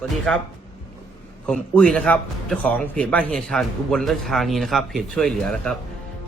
สวัสดีครับ ผมอุ้ยนะครับเจ้าของเพจบ้านเฮียชันอุบลราชธานีนะครับเพจช่วยเหลือนะครับ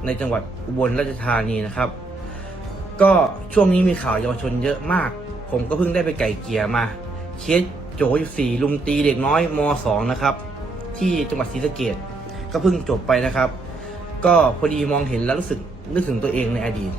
ในจังหวัดอุบลราชธานีนะครับ ก็ช่วงนี้มีข่าวเยาวชนเยอะมาก ผมก็เพิ่งได้ไปไก่เกลี่ยมาเคสโจอยู่สี่ลุมตีเด็กน้อยมสองนะครับ ที่จังหวัดศรีสะเกดก็เพิ่งจบไปนะครับ ก็พอดีมองเห็นแล้วรู้สึกนึกถึงตัวเองในอดีต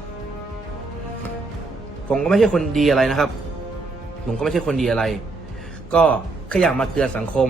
ผมก็ไม่ใช่คนดีอะไรนะครับ ผมก็ไม่ใช่คนดีอะไร ก็ แค่อยากมาเตือนสังคม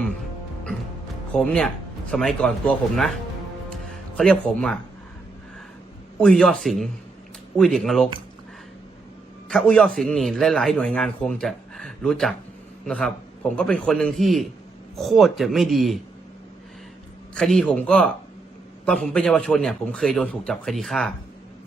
ผมเนี่ย สมัยก่อนตัวผมนะเขาเรียกผมอะ อุ้ยยอดสิงอุ้ยเด็กนรก ถ้าอุ้ยยอดสิงนี่หลายๆหน่วยงานคงจะรู้จักนะครับ ผมก็เป็นคนหนึ่งที่โคตรจะไม่ดี คดีผมก็ ตอนผมเป็นเยาวชนเนี่ย ผมเคยโดนถูกจับคดีฆ่า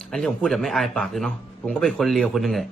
อันนี้ผมพูดแบบไม่อายปากเลยเนาะผมก็เป็นคนเลวคนหนึ่งแหละ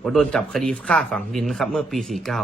ผมโดนจับคดีฆ่าฝังดินนะครับ เมื่อปี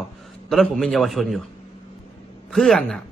49 ตอนนั้นผมเป็นเยาวชนอยู่ เพื่อนน่ะ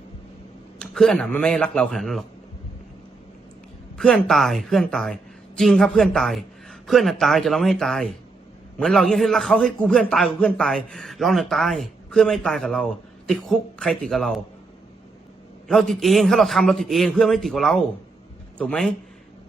เพื่อนน่ะมันไม่รักเราขนาดนั้นหรอก เพื่อนตายเพื่อนตาย จริงครับเพื่อนตาย เพื่อนน่ะตายจะเราไม่ให้ตาย เหมือนเราเนี่ยให้รักเขาให้กูเพื่อนตายกูเพื่อนตาย เราน่ะตาย เพื่อนไม่ตายกับเรา ติดคุกใครติดกับเรา เราติดเองถ้าเราทำเราติดเองเพื่อนไม่ติดกับเราถูกไหม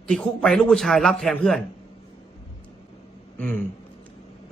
ติดคุกไปลูกผู้ชายรับแทนเพื่อน อืม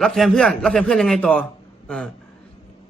รับแทนเพื่อน รับแทนเพื่อนยังไงต่อ เออ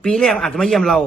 ปีแรกมันอาจจะมาเยี่ยมเรา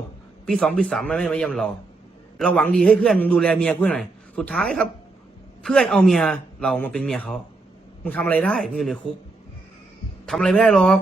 ปีสองปีสามมันไม่มาเยี่ยมเรา เราหวังดีให้เพื่อนมึงดูแลเมียกูหน่อย สุดท้ายครับ เพื่อนเอาเมียเรามาเป็นเมียเขา มึงทำอะไรได้ มึงอยู่ในคุกทำอะไรไม่ได้หรอก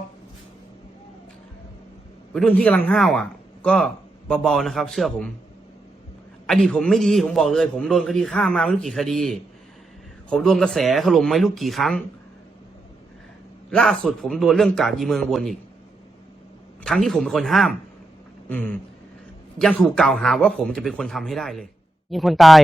วัยรุ่นที่กำลังห้าวอะ ก็เบาๆนะครับ เชื่อผม อดีตผมไม่ดี ผมบอกเลย ผมโดนคดีฆ่ามาไม่รู้กี่คดี ผมโดนกระแสถล่มไม่รู้กี่ครั้ง ล่าสุดผมโดนเรื่องกาดยีเมืองบนอีก ทั้งที่ผมเป็นคนห้าม อืม ยังถูกกล่าวหาว่าผมจะเป็นคนทำให้ได้เลย ยิงคนตาย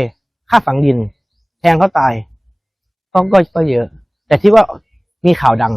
ฆ่าฝังดิน แทงเขาตายก็ก็ก็เยอะ แต่ที่ว่ามีข่าวดัง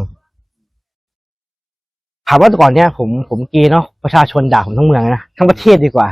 ถามว่าแต่ก่อนเนี่ยผมผมกย์เนาะประชาชนด่าผมทั้งเมืองนะทั้งประเทศดีกว่า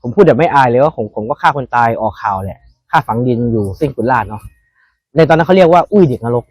ผมพูดแบบไม่อายเลยว่าผมผมก็ฆ่าคนตายออกข่าวแหละฆ่าฝังดินอยู่สิ้นกุลาดเนาะในตอนนั้นเขาเรียกว่าอุ้ยเด็กนรก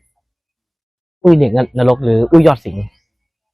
อุ้ยเด็กนรกหรืออุ้ยยอดสิง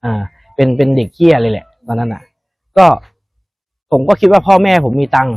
อ่า เป็นเป็นเด็กเคี้ยเลยแหละ ตอนนั้นอะ ก็ ผมก็คิดว่าพ่อแม่ผมมีตังค์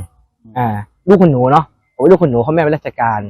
อ่า ลูกคุณหนูเนาะผมเป็นลูกคุณหนูเขาแม่เป็นราชการ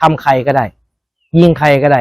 ทำใครก็ได้ ยิงใครก็ได้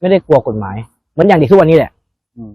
ไม่ได้กลัวกฎหมายเหมือนอย่างที่ทุกวันนี้แหละอืม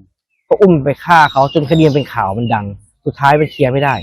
ก็อุ้มไปฆ่าเขาจนคดีมันเป็นข่าวมันดัง สุดท้ายมันเคลียร์ไม่ได้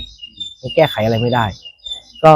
มันแก้ไขอะไรไม่ได้ ก็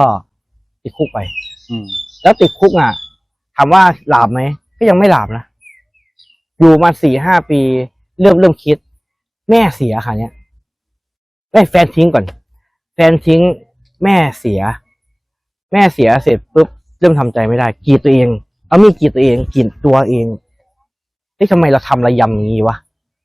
ติดคุกไป อืมแล้วติดคุกอะถามว่าหลาบไหมก็ยังไม่หลาบนะอยู่มาสี่ห้าปี เริ่มเริ่มคิด แม่เสียค่ะเนี้ยไม่แฟนทิ้งก่อนแฟ นทิ้งแม่เสีย แม่เสียเสร็จปุ๊บเริ่มทำใจไม่ได้กรีดตัวเองเอามีดกรีดตัวเองกรีดตัวเองเฮ้ยทำไมเราทำระยำอย่างนี้วะ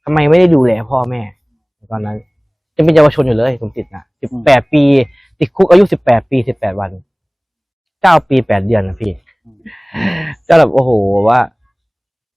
ทำไมไม่ได้ดูแลพ่อแม่ตอนนั้นยังเป็นเยาวชนอยู่เลยผมติดนะสิบแปดปี ติดคุกอายุสิบแปดปีสิบแปดวันเก้าปีแปดเดือนนะพี่ก็แบบโอ้โหว่า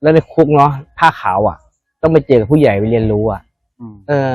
แล้วในคุกเนาะผ้าขาวอะ ต้องไปเจอกับผู้ใหญ่ไปเรียนรู้อะอืมเออ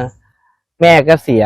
แม่ก็เสีย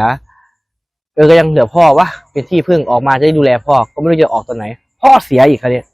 เออก็ยังเหลือพ่อวะเป็นที่พึ่งออกมาจะได้ดูแลพ่อ ก็ไม่รู้จะออกตอนไหน พ่อเสียอีกครับเนี่ย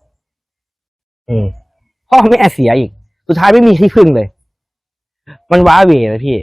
อืม พ่อแม่เสียอีก สุดท้ายไม่มีที่พึ่งเลย มันว้าเหวเลยพี่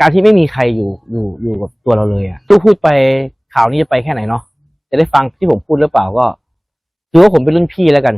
การที่ไม่มีใครอยู่อยู่อยู่กับตัวเราเลยอะตู้พูดไปข่าวนี้จะไปแค่ไหนเนาะจะได้ฟังที่ผมพูดหรือเปล่าก็ถือว่าผมเป็นรุ่นพี่แล้วกัน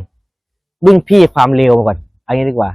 รุ่นพี่ความเลวมาก่อนอันนี้ดีกว่า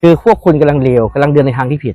คือพวกคุณกำลังเลวกำลังเดินในทางที่ผิด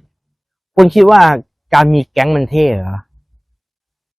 คุณคิดว่าการมีแก๊งมันเท่เหรอ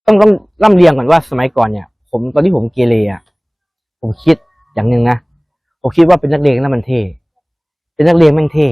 ต้องต้องร่ำเรียงก่อนว่าสมัยก่อนเนี่ย ผมตอนที่ผมเกเรอะผมคิดอย่างหนึ่งนะผมคิดว่าเป็นนักเลงแล้วมันเท่เป็นนักเลงแม่งเท่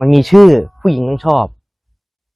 มันมีชื่อผู้หญิงต้องชอบ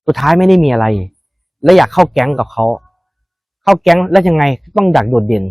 สุดท้ายไม่ได้มีอะไร และอยากเข้าแก๊งกับเขาเข้าแก๊งแล้วยังไงต้องอยากโดดเด่น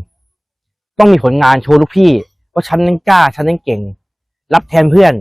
ต้องมีผลงานโชว์ลูกพี่ว่าฉันนั้นกล้าฉันนั้นเก่ง รับแทนเพื่อน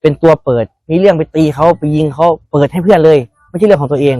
เป็นตัวเปิด มีเรื่องไปตีเขาไปยิงเขาเปิดให้เพื่อนเลย ไม่ใช่เรื่องของตัวเอง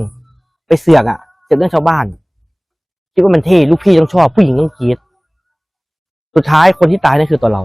ไปเสือกอะ่ะเสือเรื่องชาวบ้าน คิดว่ามันเท่ลูกพี่ต้องชอบผู้หญิงต้องกรีดสุดท้ายคนที่ตายนั่นคือตัวเรา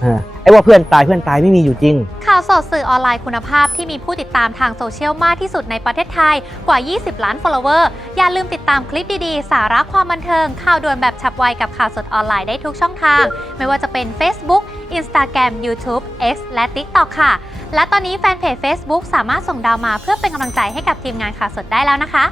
เออไอ้ว่าเพื่อนตายเพื่อนตายไม่มีอยู่จริง ข่าวสดสื่อออนไลน์คุณภาพที่มีผู้ติดตามทางโซเชียลมากที่สุดในประเทศไทยกว่า 20 ล้าน follower อย่าลืมติดตามคลิปดีๆ สาระความบันเทิง ข่าวด่วนแบบฉับไวกับข่าวสดออนไลน์ได้ทุกช่องทาง ไม่ว่าจะเป็น Facebook Instagram YouTube X และ TikTok ค่ะ และตอนนี้แฟนเพจ Facebook สามารถส่งดาวมาเพื่อเป็นกำลังใจให้กับทีมงานข่าวสดได้แล้วนะคะ